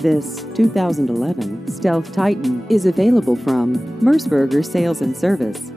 This 2011 Stealth Titan is available from Merceburger Sales and Service.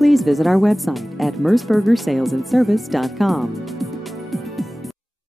Please visit our website at merceburgersalesandservice.com.